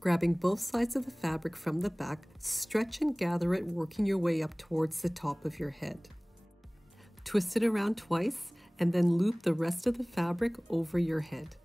Grabbing both sides of the fabric from the back, stretch and gather it, working your way up towards the top of your head. Twist it around twice and then loop the rest of the fabric over your head.